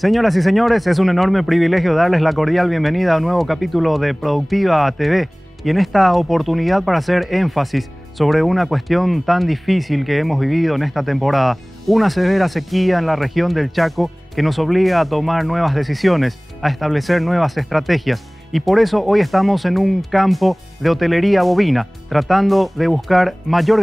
Señoras y señores, es un enorme privilegio darles la cordial bienvenida a un nuevo capítulo de Productiva TV y en esta oportunidad para hacer énfasis sobre una cuestión tan difícil que hemos vivido en esta temporada, una severa sequía en la región del Chaco que nos obliga a tomar nuevas decisiones, a establecer nuevas estrategias y por eso hoy estamos en un campo de hotelería bovina, tratando de buscar mayor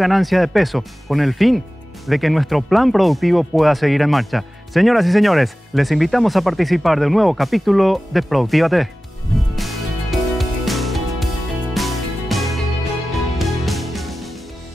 ganancia de peso con el fin de que nuestro plan productivo pueda seguir en marcha. Señoras y señores, les invitamos a participar de un nuevo capítulo de Productiva TV.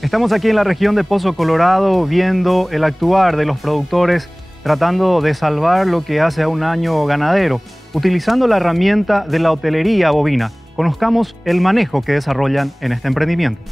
Estamos aquí en la región de Pozo Colorado viendo el actuar de los productores tratando de salvar lo que hace a un año ganadero, utilizando la herramienta de la hotelería bovina. Conozcamos el manejo que desarrollan en este emprendimiento.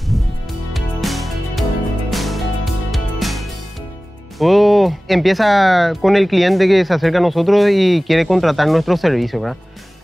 Todo empieza con el cliente que se acerca a nosotros y quiere contratar nuestro servicio. ¿verdad?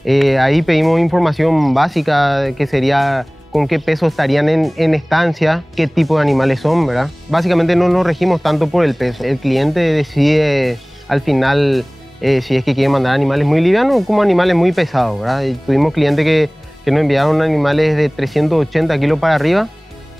Eh, ahí pedimos información básica que sería con qué peso estarían en, estancia, qué tipo de animales son, ¿verdad? Básicamente no nos regimos tanto por el peso. El cliente decide al final eh, si es que quiere mandar animales muy livianos o como animales muy pesados, ¿verdad? tuvimos clientes que, que nos enviaron animales de 380 kilos para arriba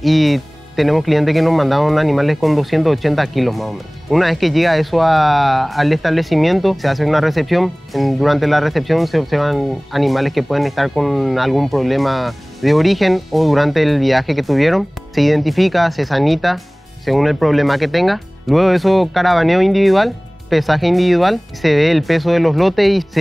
y tenemos clientes que nos mandaron animales con 280 kilos más o menos. Una vez que llega eso al establecimiento, se hace una recepción. durante la recepción se observan animales que pueden estar con algún problema de origen o durante el viaje que tuvieron. Se identifica, se sanita según el problema que tenga. Luego de eso, caravaneo individual, pesaje individual, se ve el peso de los lotes y se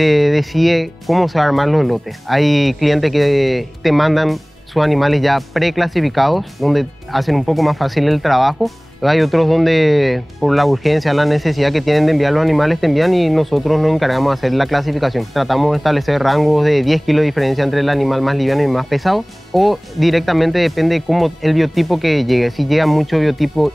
decide cómo se van a armar los lotes. Hay clientes que te mandan sus animales ya preclasificados, donde hacen un poco más fácil el trabajo. Hay otros donde por la urgencia, la necesidad que tienen de enviar los animales, te envían y nosotros nos encargamos de hacer la clasificación. Tratamos de establecer rangos de 10 kilos de diferencia entre el animal más liviano y más pesado o directamente depende de cómo el biotipo que llegue. Si llega mucho biotipo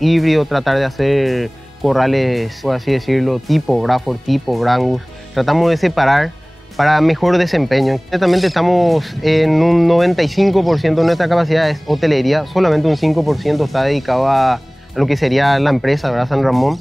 híbrido, tratar de hacer corrales, por así decirlo, tipo Bradford, tipo Brangus. Tratamos de separar para mejor desempeño. Netamente estamos en un 95% de nuestra capacidad es hotelería, solamente un 5% está dedicado a, lo que sería la empresa, ¿verdad? San Ramón,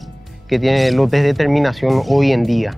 que tiene lotes de terminación hoy en día.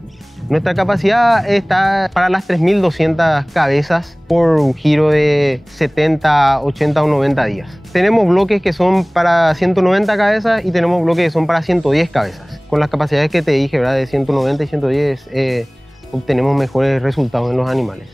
Nuestra capacidad está para las 3.200 cabezas por un giro de 70, 80 o 90 días. Tenemos bloques que son para 190 cabezas y tenemos bloques que son para 110 cabezas. Con las capacidades que te dije, ¿verdad? de 190 y 110, eh, obtenemos mejores resultados en los animales.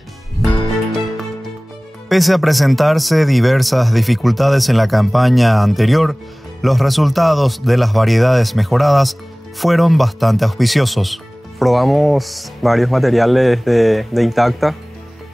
Pese a presentarse diversas dificultades en la campaña anterior, los resultados de las variedades mejoradas fueron bastante auspiciosos. Probamos varios materiales de, Intacta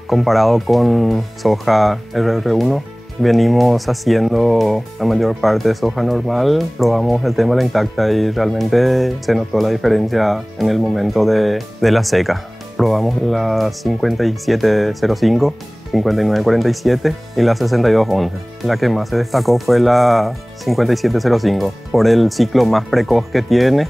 comparado con soja RR1. Venimos haciendo la mayor parte de soja normal, probamos el tema de la Intacta y realmente se notó la diferencia en el momento de la seca. Probamos la 5705, 5947 y la 6211. La que más se destacó fue la 5705 por el ciclo más precoz que tiene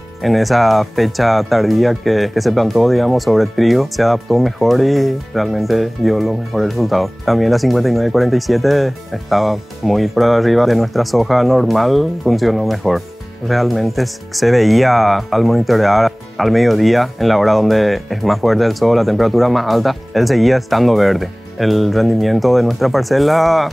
en esa fecha tardía que, se plantó, digamos, sobre trigo, se adaptó mejor y realmente dio los mejores resultados. También la 5947 estaba muy por arriba de nuestra soja normal, funcionó mejor realmente se veía al monitorear al mediodía, en la hora donde es más fuerte el sol, la temperatura más alta, él seguía estando verde. El rendimiento de nuestra parcela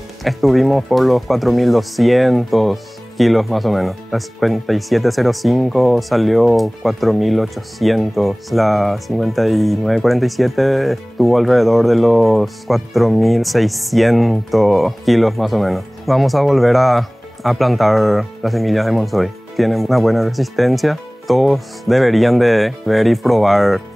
estuvimos por los 4.200 kilos más o menos. La 5705 salió 4.800. La 5947 estuvo alrededor de los 4.600 kilos más o menos. Vamos a volver a, a plantar las semillas de Monsoy tienen una buena resistencia. Todos deberían de ver y probar.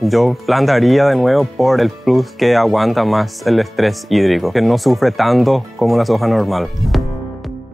Yo plantaría de nuevo por el plus que aguanta más el estrés hídrico, que no sufre tanto como la soja normal.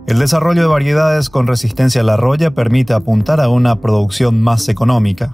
El desarrollo de variedades con resistencia a la roya permite apuntar a una producción más económica.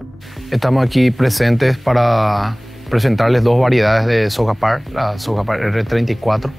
Estamos aquí presentes para presentarles dos variedades de soja par, la soja par R34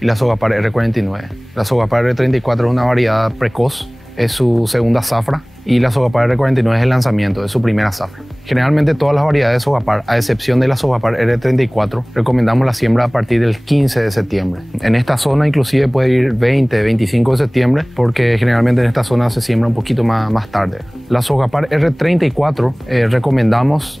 y la soja par R49. La soja par R34 es una variedad precoz es su segunda zafra y la Sogapar R49 es el lanzamiento de su primera zafra. Generalmente todas las variedades de Sogapar, a excepción de la Sogapar R34, recomendamos la siembra a partir del 15 de septiembre. En esta zona inclusive puede ir 20, 25 de septiembre, porque generalmente en esta zona se siembra un poquito más, más tarde. La Sogapar R34 eh, recomendamos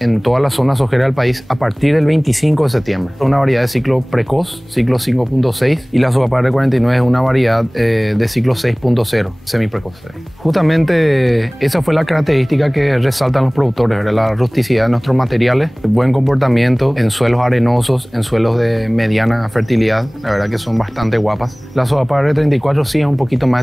en todas las zonas sojeras del país a partir del 25 de septiembre. Una variedad de ciclo precoz, ciclo 5.6, y la Sogapar R49 es una variedad eh, de ciclo 6.0, semi-precoz. Justamente esa fue la característica que resaltan los productores, la rusticidad de nuestros materiales, buen comportamiento en suelos arenosos, en suelos de mediana fertilidad, la verdad que son bastante guapas. La Sogapar R34 sí es un poquito más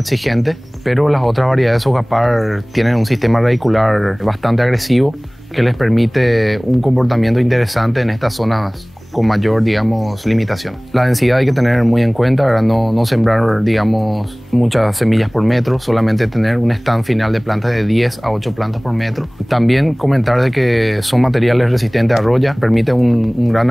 exigente, pero las otras variedades de Sogapar tienen un sistema radicular bastante agresivo que les permite un comportamiento interesante en estas zonas con mayor, digamos, limitación. La densidad hay que tener muy en cuenta, ¿verdad? No, no sembrar, digamos, muchas semillas por metro, solamente tener un stand final de plantas de 10 a 8 plantas por metro. También comentar de que son materiales resistentes a roya, permite un, un gran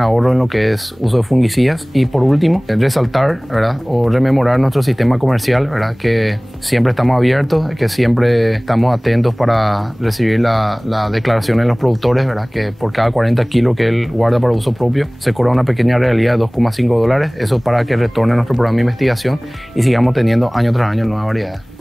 ahorro en lo que es uso de fungicidas. Y por último, resaltar, ¿verdad? O rememorar nuestro sistema comercial, ¿verdad? Que siempre estamos abiertos, que siempre estamos atentos para recibir la, la declaración de los productores, ¿verdad? Que por cada 40 kilos que él guarda para uso propio, se cobra una pequeña realidad de 2,5 dólares. Eso para que retorne nuestro programa de investigación y sigamos teniendo año tras año nuevas variedades.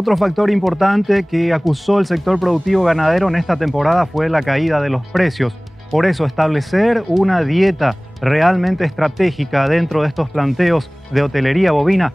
Otro factor importante que acusó el sector productivo ganadero en esta temporada fue la caída de los precios. Por eso, establecer una dieta realmente estratégica dentro de estos planteos de hotelería bovina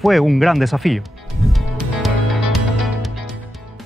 fue un gran desafío.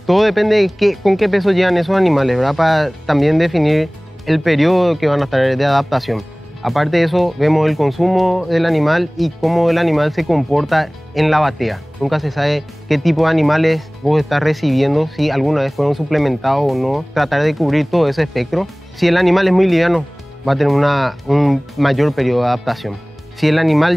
Todo depende de qué, con qué peso llegan esos animales, ¿verdad? Para también definir el periodo que van a estar de adaptación. Aparte de eso, vemos el consumo del animal y cómo el animal se comporta en la batea. Nunca se sabe qué tipo de animales vos estás recibiendo, si alguna vez fueron suplementados o no. Tratar de cubrir todo ese espectro. Si el animal es muy liviano, va a tener una, un mayor periodo de adaptación. Si el animal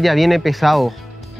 ya viene pesado,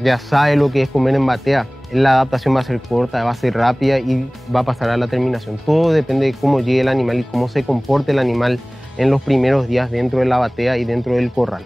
ya sabe lo que es comer en batea, la adaptación va a ser corta, va a ser rápida y va a pasar a la terminación. Todo depende de cómo llegue el animal y cómo se comporte el animal en los primeros días dentro de la batea y dentro del corral.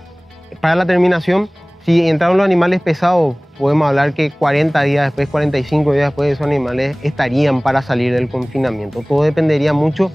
Para la terminación, si entraron los animales pesados, podemos hablar que 40 días después, 45 días después, esos animales estarían para salir del confinamiento. Todo dependería mucho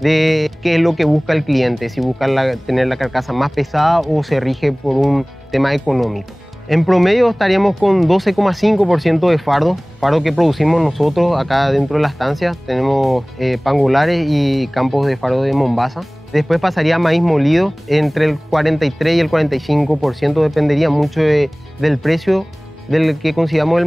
de qué es lo que busca el cliente, si busca tener la carcasa más pesada o se rige por un tema económico. En promedio estaríamos con 12,5% de fardo, fardo que producimos nosotros acá dentro de la estancia. Tenemos eh, pangolares y campos de fardo de Mombasa. Después pasaría a maíz molido, entre el 43 y el 45%, dependería mucho del precio del que consigamos el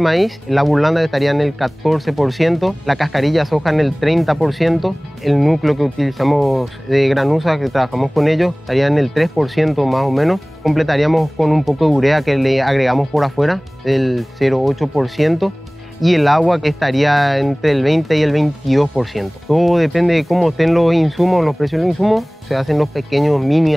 maíz. La burlanda estaría en el 14%, la cascarilla soja en el 30%, el núcleo que utilizamos de granusa, que trabajamos con ellos, estaría en el 3% más o menos. Completaríamos con un poco de urea que le agregamos por afuera, el 0,8% y el agua que estaría entre el 20 y el 22%. Todo depende de cómo estén los insumos, los precios de los insumos, se hacen los pequeños mini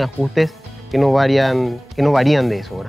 ajustes que no varían, que no varían de eso.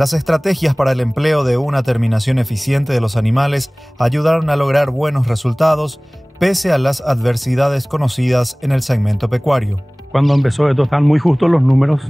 Las estrategias para el empleo de una terminación eficiente de los animales ayudaron a lograr buenos resultados pese a las adversidades conocidas en el segmento pecuario. Cuando empezó esto estaban muy justos los números,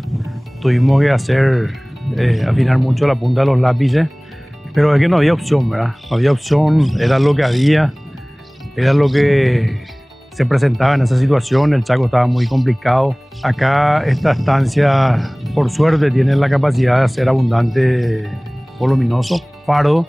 tuvimos que hacer, eh, afinar mucho la punta de los lápices pero es que no había opción, ¿verdad? No había opción, era lo que había, era lo que se presentaba en esa situación, el Chaco estaba muy complicado. Acá esta estancia, por suerte, tiene la capacidad de hacer abundante voluminoso, fardo,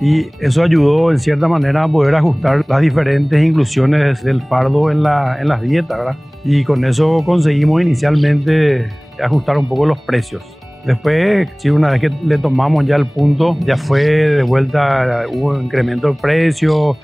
y eso ayudó en cierta manera a poder ajustar las diferentes inclusiones del fardo en, la, en las dietas, ¿verdad? Y con eso conseguimos inicialmente ajustar un poco los precios. Después, si una vez que le tomamos ya el punto, ya fue de vuelta, hubo un incremento de precio,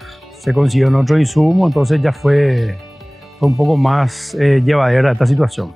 se consiguió en otro insumo, entonces ya fue, fue un poco más eh, llevadera esta situación.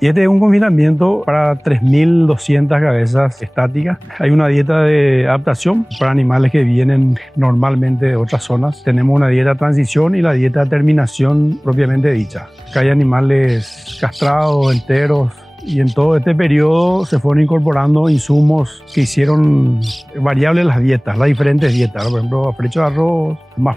Y este es un confinamiento para 3.200 cabezas estáticas. Hay una dieta de adaptación para animales que vienen normalmente de otras zonas. Tenemos una dieta de transición y la dieta de terminación propiamente dicha. Acá hay animales castrados, enteros, y en todo este periodo se fueron incorporando insumos que hicieron variables las dietas, las diferentes dietas. Por ejemplo, frecho de arroz, más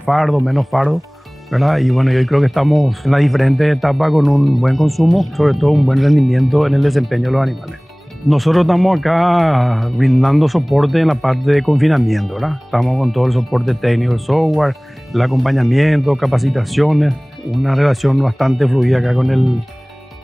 fardo, menos fardo. ¿verdad? Y bueno, yo creo que estamos en las diferentes etapas con un buen consumo, sobre todo un buen rendimiento en el desempeño de los animales. Nosotros estamos acá brindando soporte en la parte de confinamiento, ¿verdad? Estamos con todo el soporte técnico, el software, el acompañamiento, capacitaciones, una relación bastante fluida acá con el,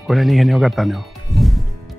con el ingeniero Catáneo.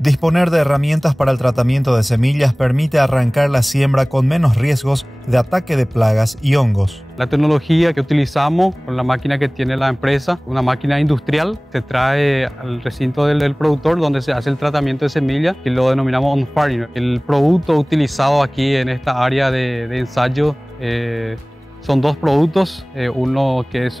Disponer de herramientas para el tratamiento de semillas permite arrancar la siembra con menos riesgos de ataque de plagas y hongos. La tecnología que utilizamos con la máquina que tiene la empresa, una máquina industrial, se trae al recinto del, productor donde se hace el tratamiento de semillas y lo denominamos on-farming. El producto utilizado aquí en esta área de, ensayo eh, son dos productos, eh, uno que es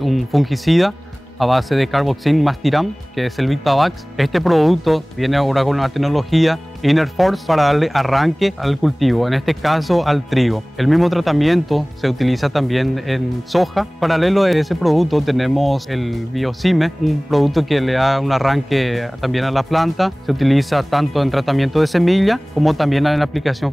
un fungicida a base de carboxin más tiram, que es el Vitavax. Este producto viene ahora con la tecnología Inner Force para darle arranque al cultivo, en este caso al trigo. El mismo tratamiento se utiliza también en soja. Paralelo a ese producto tenemos el Biocime, un producto que le da un arranque también a la planta. Se utiliza tanto en tratamiento de semilla como también en la aplicación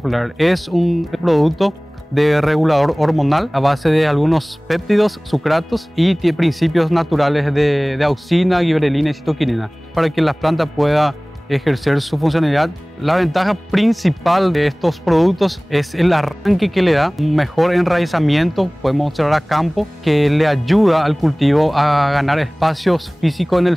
floral. Es un producto de regulador hormonal a base de algunos péptidos, sucratos y principios naturales de, auxina, gibrelina y citoquinina para que la planta pueda ejercer su funcionalidad. La ventaja principal de estos productos es el arranque que le da, un mejor enraizamiento, podemos observar a campo, que le ayuda al cultivo a ganar espacios físicos en el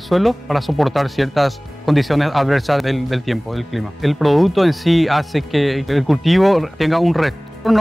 suelo para soportar ciertas condiciones adversas del, del tiempo, del clima. El producto en sí hace que el cultivo tenga un reto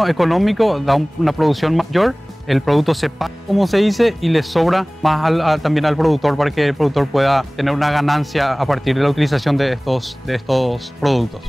económico, da una producción mayor, el producto se paga, como se dice, y le sobra más también al productor para que el productor pueda tener una ganancia a partir de la utilización de estos, de estos productos.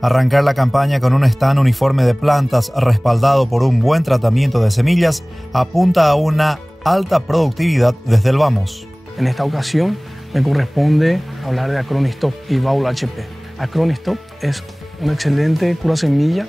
Arrancar la campaña con un stand uniforme de plantas respaldado por un buen tratamiento de semillas apunta a una alta productividad desde el vamos. En esta ocasión me corresponde hablar de Acronistop y Baul HP. Acronistop es un excelente cura semilla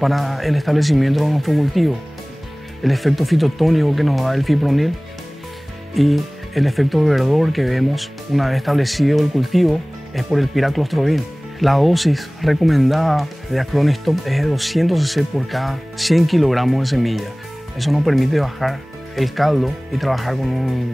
para el establecimiento de nuestro cultivo. El efecto fitotónico que nos da el fipronil y el efecto verdor que vemos una vez establecido el cultivo es por el piraclostrobin. La dosis recomendada de Acronistop es de 200 cc por cada 100 kilogramos de semilla. Eso nos permite bajar el caldo y trabajar con un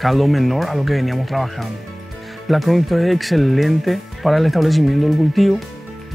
caldo menor a lo que veníamos trabajando. El Acronistop es excelente para el establecimiento del cultivo,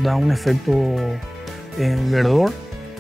da un efecto en verdor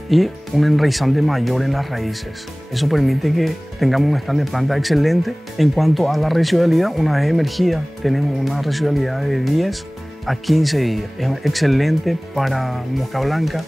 y un enraizante mayor en las raíces. Eso permite que tengamos un stand de planta excelente. En cuanto a la residualidad, una vez emergida, tenemos una residualidad de 10 a 15 días. Es excelente para mosca blanca,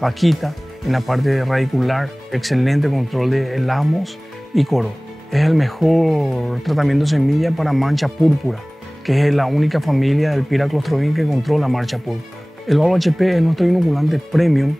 vaquita, en la parte radicular, excelente control de elamos y coro. Es el mejor tratamiento de semilla para mancha púrpura, que es la única familia del piraclostrovin que controla mancha púrpura. El Valo HP es nuestro inoculante premium,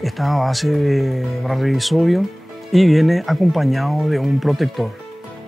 está a base de barrilisodio y viene acompañado de un protector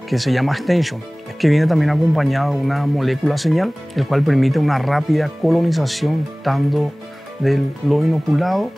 que se llama Extension, que viene también acompañado de una molécula señal, el cual permite una rápida colonización tanto de lo inoculado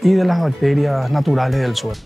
y de las bacterias naturales del suelo.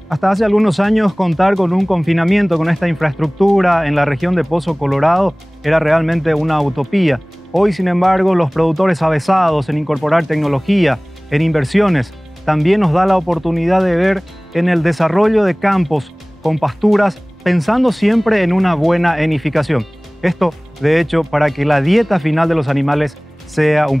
Hasta hace algunos años contar con un confinamiento con esta infraestructura en la región de Pozo Colorado era realmente una utopía. Hoy, sin embargo, los productores avesados en incorporar tecnología, en inversiones, también nos da la oportunidad de ver en el desarrollo de campos con pasturas pensando siempre en una buena enificación. Esto, de hecho, para que la dieta final de los animales sea un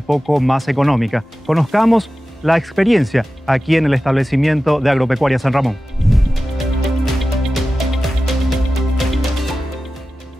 poco más económica. Conozcamos la experiencia aquí en el establecimiento de Agropecuaria San Ramón.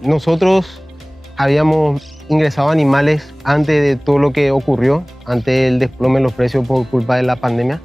Nosotros habíamos ingresado animales antes de todo lo que ocurrió, antes del desplome de los precios por culpa de la pandemia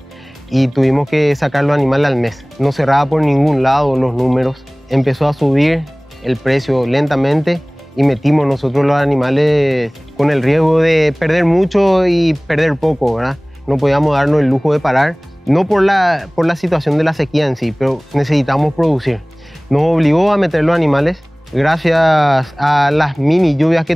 y tuvimos que sacar los animales al mes. No cerraba por ningún lado los números, empezó a subir el precio lentamente y metimos nosotros los animales con el riesgo de perder mucho y perder poco, ¿verdad? no podíamos darnos el lujo de parar, no por la, por la situación de la sequía en sí, pero necesitamos producir. Nos obligó a meter los animales gracias a las mini lluvias que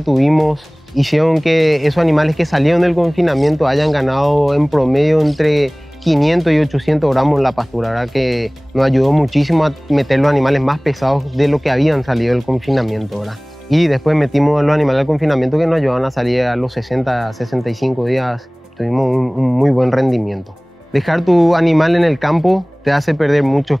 tuvimos, hicieron que esos animales que salieron del confinamiento hayan ganado en promedio entre 500 y 800 gramos la pastura, ¿verdad? que nos ayudó muchísimo a meter los animales más pesados de lo que habían salido del confinamiento. ¿verdad? Y después metimos los animales al confinamiento que nos ayudaban a salir a los 60, 65 días. Tuvimos un, un muy buen rendimiento. Dejar tu animal en el campo te hace perder muchos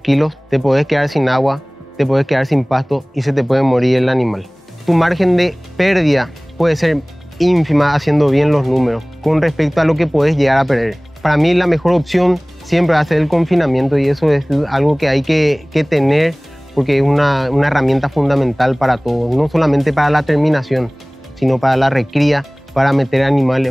kilos, te puedes quedar sin agua, te puedes quedar sin pasto y se te puede morir el animal. Tu margen de pérdida puede ser ínfima haciendo bien los números con respecto a lo que puedes llegar a perder. Para mí la mejor opción siempre va a ser el confinamiento y eso es algo que hay que, que tener porque es una, una, herramienta fundamental para todos, no solamente para la terminación, sino para la recría, para meter animales,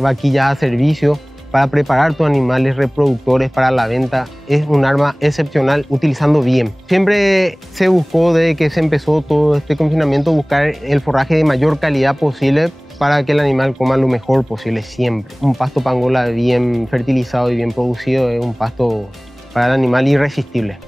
vaquillas a servicio, para preparar tus animales reproductores para la venta. Es un arma excepcional utilizando bien. Siempre se buscó desde que se empezó todo este confinamiento buscar el forraje de mayor calidad posible para que el animal coma lo mejor posible siempre. Un pasto pangola bien fertilizado y bien producido es un pasto para el animal irresistible.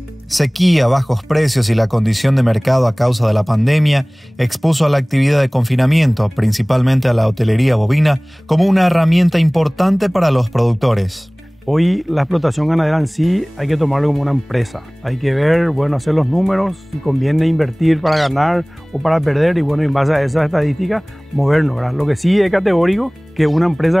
Sequía, bajos precios y la condición de mercado a causa de la pandemia expuso a la actividad de confinamiento, principalmente a la hotelería bovina, como una herramienta importante para los productores. Hoy la explotación ganadera en sí hay que tomarlo como una empresa. Hay que ver, bueno, hacer los números, si conviene invertir para ganar o para perder y bueno, en base a esas estadísticas, movernos. Lo que sí es categórico que una empresa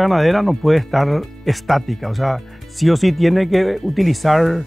ganadera no puede estar estática, o sea, sí o sí tiene que utilizar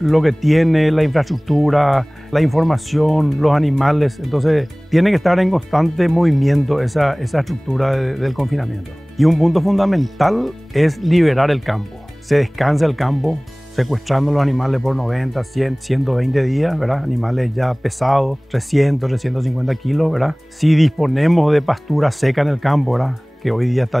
lo que tiene, la infraestructura, la información, los animales. Entonces, tiene que estar en constante movimiento esa, esa estructura de, del confinamiento. Y un punto fundamental es liberar el campo. Se descansa el campo, secuestrando los animales por 90, 100, 120 días, ¿verdad? Animales ya pesados, 300, 350 kilos, ¿verdad? Si disponemos de pastura seca en el campo, ¿verdad? Que hoy día está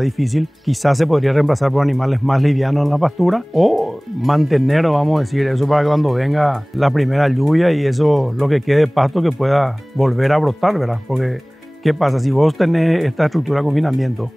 difícil, quizás se podría reemplazar por animales más livianos en la pastura o mantener, vamos a decir, eso para cuando venga la primera lluvia y eso, lo que quede de pasto, que pueda volver a brotar, ¿verdad? Porque, ¿qué pasa? Si vos tenés esta estructura de confinamiento,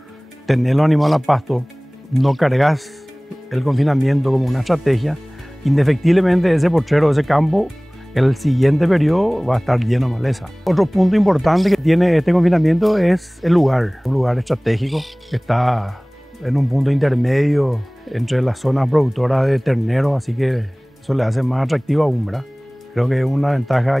tenés los animales a pasto, no cargas el confinamiento como una estrategia, indefectiblemente ese porchero, ese campo, el siguiente periodo va a estar lleno de maleza. Otro punto importante que tiene este confinamiento es el lugar, un lugar estratégico que está en un punto intermedio entre las zonas productoras de ternero, así que eso le hace más atractivo aún, ¿verdad? Creo que es una ventaja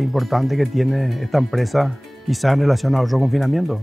importante que tiene esta empresa quizá en relación a otro confinamiento.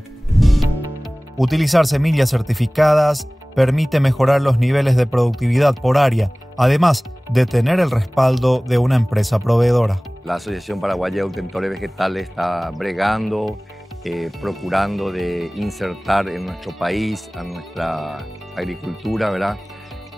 Utilizar semillas certificadas permite mejorar los niveles de productividad por área, además de tener el respaldo de una empresa proveedora. La Asociación Paraguaya de Obtentores Vegetales está bregando, eh, procurando de insertar en nuestro país, a nuestra agricultura, ¿verdad?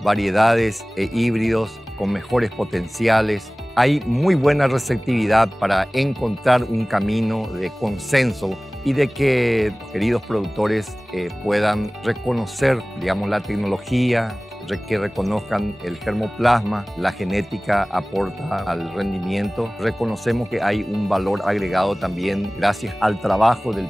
variedades e híbridos con mejores potenciales. Hay muy buena receptividad para encontrar un camino de consenso y de que queridos productores eh, puedan reconocer, digamos, la tecnología, que reconozcan el germoplasma, la genética aporta al rendimiento. Reconocemos que hay un valor agregado también gracias al trabajo del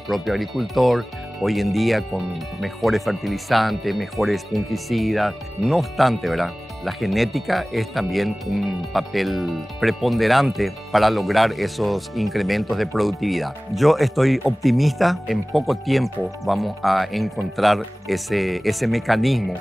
propio agricultor, hoy en día con mejores fertilizantes, mejores fungicidas. No obstante, ¿verdad? La genética es también un papel preponderante para lograr esos incrementos de productividad. Yo estoy optimista, en poco tiempo vamos a encontrar ese, ese mecanismo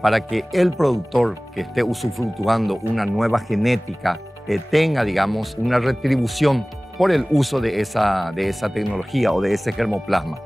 para que el productor que esté usufructuando una nueva genética eh, tenga, digamos, una retribución por el uso de esa, de esa tecnología o de ese germoplasma.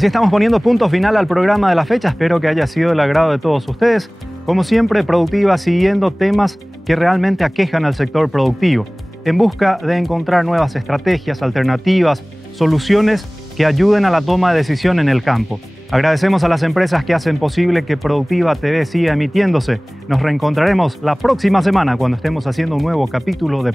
Así estamos poniendo punto final al programa de la fecha. Espero que haya sido del agrado de todos ustedes. Como siempre, productiva siguiendo temas que realmente aquejan al sector productivo, en busca de encontrar nuevas estrategias, alternativas, soluciones que ayuden a la toma de decisión en el campo. Agradecemos a las empresas que hacen posible que Productiva TV siga emitiéndose. Nos reencontraremos la próxima semana cuando estemos haciendo un nuevo capítulo de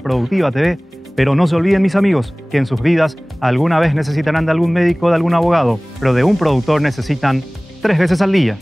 Productiva TV. Pero no se olviden, mis amigos, que en sus vidas alguna vez necesitarán de algún médico, de algún abogado, pero de un productor necesitan tres veces al día.